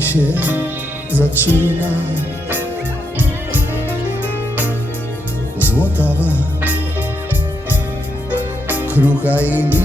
się zaczyna. Złotawa Krucha i miła.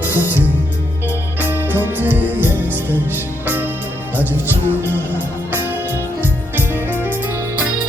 To ty, to ty jesteś Ta dziewczyna.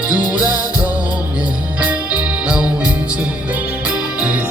Która do mnie na ulicę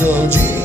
wychodziła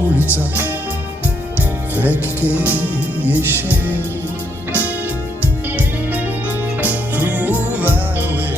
po ulicach w lekkiej jesieni. Fruwały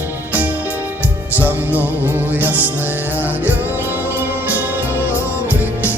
za mną jasne anioły.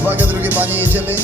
Uwaga drogie panie, jedziemy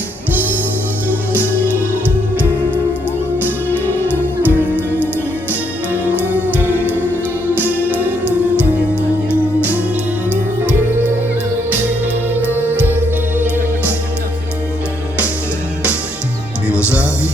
Mimozami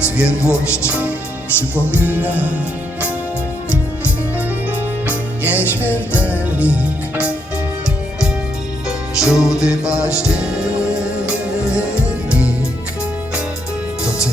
zwiędłość przypomina Nieśmiertelnik. Żółty październik. To ty,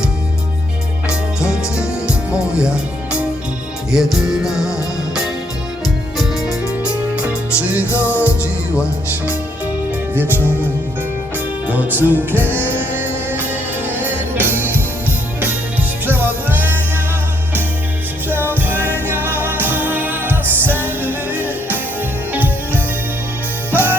to ty moja jedyna. Przychodziłaś wieczorem do cukierni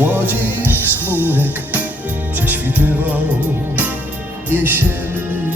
Młodzik z chmurek prześwitywał jesienny.